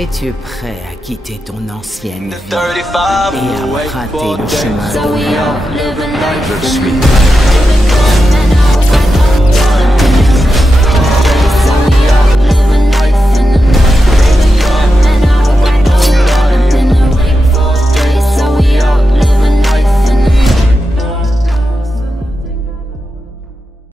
Es-tu prêt à quitter ton ancienne vie et à emprunter le chemin de Je suis.